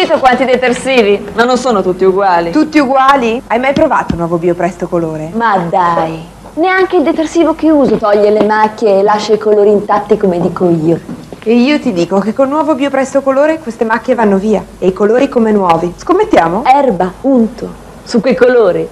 sentito quanti detersivi? Ma non sono tutti uguali. Tutti uguali? Hai mai provato il nuovo Biopresto colore? Ma dai, neanche il detersivo che uso toglie le macchie e lascia i colori intatti come dico io. E io ti dico che col nuovo Biopresto colore queste macchie vanno via e i colori come nuovi. Scommettiamo? Erba, unto, su quei colori.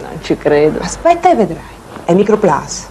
Non ci credo. Aspetta e vedrai. È Microplus.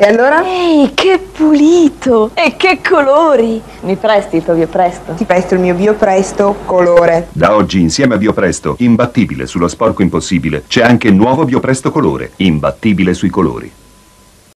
E allora? Ehi, che pulito! E che colori! Mi presti il tuo biopresto? Ti presto il mio Biopresto colore. Da oggi insieme a Biopresto, imbattibile sullo sporco impossibile, c'è anche il nuovo Biopresto colore, imbattibile sui colori.